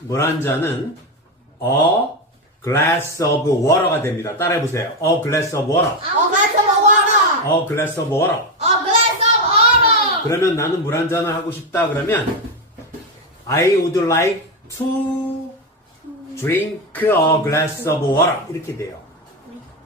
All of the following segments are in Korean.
물한 잔은 a glass of water가 됩니다. 따라해보세요. a glass of water. 어, glass of water. a glass of water. 어, glass of water. 그러면 나는 물 한 잔을 하고 싶다 그러면 I would like to drink a glass of water 이렇게 돼요.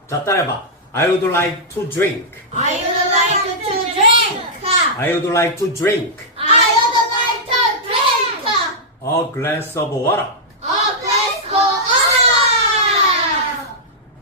자 따라해봐. I would like to drink. I would like to drink. I would like to drink I would like to drink. A glass of water. A glass of water.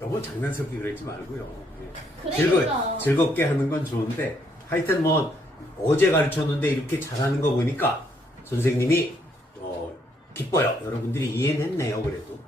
너무 장난스럽게 그러지 말고요. 예. 그러니까. 즐거, 즐겁게 하는 건 좋은데 하여튼 뭐 어제 가르쳤는데 이렇게 잘하는 거 보니까 선생님이 어, 기뻐요. 여러분들이 이해는 했네요. 그래도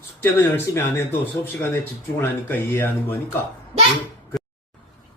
숙제는 열심히 안 해도 수업 시간에 집중을 하니까 이해하는 거니까. 네! 그- 그-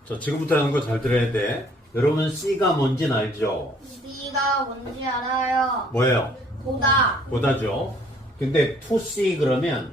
자 지금부터 하는 거 잘 들어야 돼. 여러분 C가 뭔지는 알죠? C가 뭔지 알아요. 뭐예요? 보다. 보다죠. 근데 to see 그러면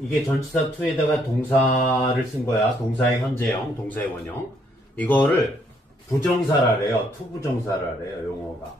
이게 전치사 to에다가 동사를 쓴 거야. 동사의 현재형, 동사의 원형. 이거를 부정사라래요. to 부정사라래요. 용어가.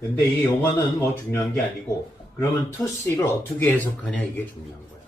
근데 이 용어는 뭐 중요한 게 아니고 그러면 to see를 어떻게 해석하냐 이게 중요한 거야.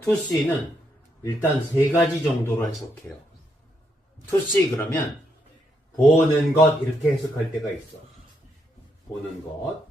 to see는 일단 세 가지 정도로 해석해요. To see 그러면 보는 것 이렇게 해석할 때가 있어. 보는 것.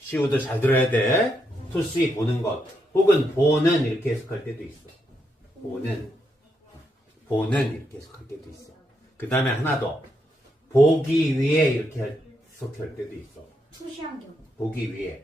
시우도 잘 들어야 돼. to see 보는 것. 혹은 보는 이렇게 해석할 때도 있어. 보는. 보는 이렇게 해석할 때도 있어. 그 다음에 하나 더. 보기 위해 이렇게 해석할 때도 있어. 투시한 경우. 보기 위해.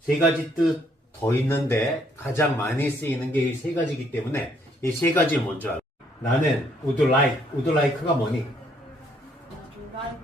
세 가지 뜻 더 있는데 가장 많이 쓰이는 게 이 세 가지이기 때문에 이 세 가지 먼저 알고. 나는 would like, would like가 뭐니? like.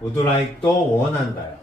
would like도 원한다요.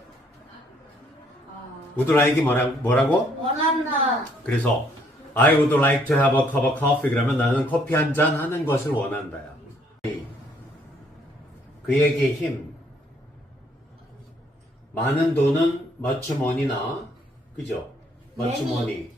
아, would like이 뭐라, 뭐라고? 원한다. 그래서 I would like to have a cup of coffee 그러면 나는 커피 한 잔 하는 것을 원한다야. 그에게 힘. 많은 돈은 much money나 그죠? much Many. money.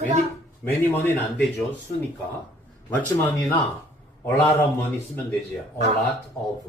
many many money는 안 되죠. 수니까. Much money나 a lot of money 쓰면 되지. a lot of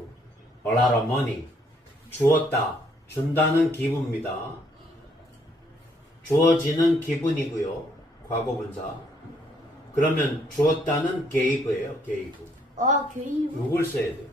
a lot of money. 주었다. 준다는 기부입니다. 주어지는 기분이고요. 과거분사. 그러면 주었다는 gave예요. gave. 어, 교이. 요걸 써야 돼요.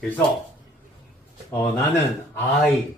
그래서 어, 나는 I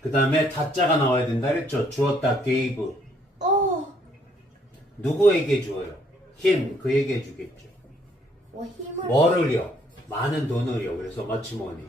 그 다음에 다자가 나와야 된다 그랬죠. 주었다 gave. 어, 누구에게 주어요? 힘 그에게 주겠죠. 어, 힘을. 뭐를요? 많은 돈을요. 그래서 much money.